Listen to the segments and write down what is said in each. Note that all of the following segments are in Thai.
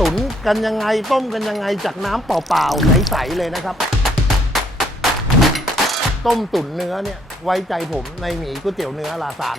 ตุ๋นกันยังไงต้มกันยังไงจากน้ำเปล่าๆใสๆเลยนะครับ ต้มตุ๋นเนื้อเนี่ยไว้ใจผมในหมี่ก๋วยเตี๋ยวเนื้อลาซาน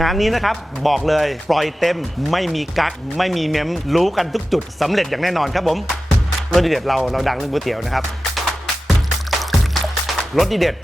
งานนี้นะครับบอกเลยปล่อยเต็มไม่มีกักไม่มีเมมรู้กันทุกจุดสำเร็จอย่างแน่นอนครับผมรสดีเด็ดเราเราดังเรื่องก๋วยเตี๋ยวนะครับรสดีเด็ด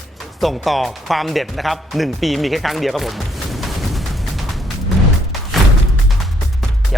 ส่งต่อความเด็ดนะครับหนึ่งปีมีแค่ครั้งเดียวครับผม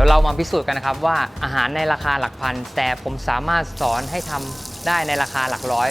ยวเรามาพิสูจน์กันนะครับว่าอาหารในราคาหลักพัน แต่ผมสามารถสอนให้ทำได้ในราคาหลักร้อย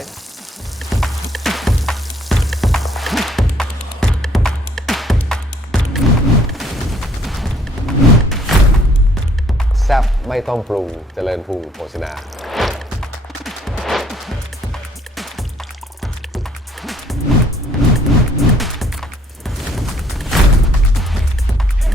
แซ่บไม่ต้องปรุงเจริญภูมิโภชนา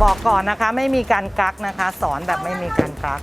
บอกก่อนนะคะ ไม่มีการกักนะคะ สอนแบบไม่มีการกัก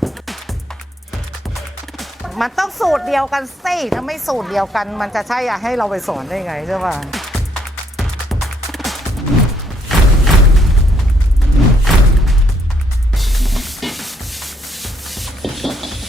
มันต้องสูตรเดียวกันสิถ้าไม่สูตรเดียวกัน มันจะใช่อะให้เราไปสอนได้ไงใช่ป่ะ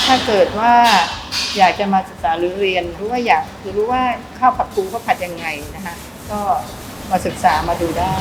ถ้าเกิดว่าอยากจะมาศึกษาหรือเรียนหรือว่าอยากหรือรู้ว่าข้าวผัดปูเขาผัดยังไงนะคะก็มาศึกษามาดูได้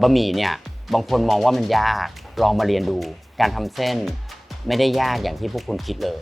บะหมี่เนี่ยบางคนมองว่ามันยากลองมาเรียนดู การทำเส้นไม่ได้ยากอย่างที่พวกคุณคิดเลย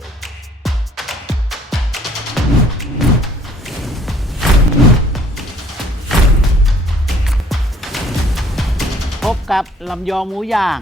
พบกับลำยองหมูย่าง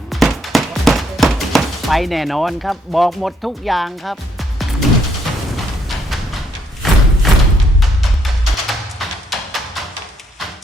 ไปแน่นอนครับ บอกหมดทุกอย่างครับ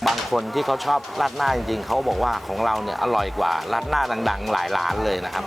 บางคนที่เขาชอบราดหน้าจริงๆเขาบอกว่าของเราเนี่ยอร่อยกว่าราดหน้าดังๆ หลายร้านเลยนะครับ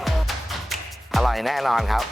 อร่อยแน่นอนครับ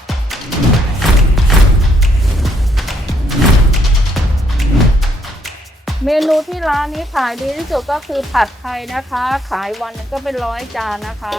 เมนูที่ร้านนี้ขายดีที่สุดก็คือผัดไทยนะคะ ขายวันหนึงก็เป็นร้อยจานนะคะ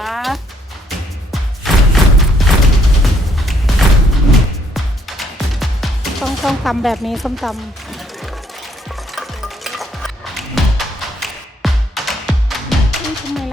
ต้องต้องตำแบบนี้ส้มตำ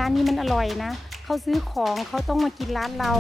ร้านนี้มันอร่อยนะเขาซื้อของเขาต้องมากินร้านเรา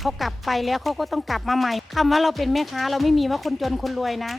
เขากลับไปแล้วเขาก็ต้องกลับมาใหม่คำว่าเราเป็นแม่ค้าเราไม่มีว่าคนจนคนรวยนะ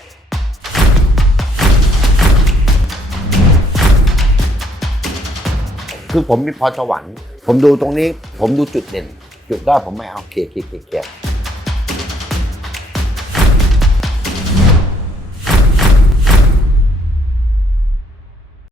คือผมมีพรสวรรค์ผมดูตรงนี้ ผมดูจุดเด่น จุดด้อยผมไม่เอาเคลียเคลียเคลียร์เคลีย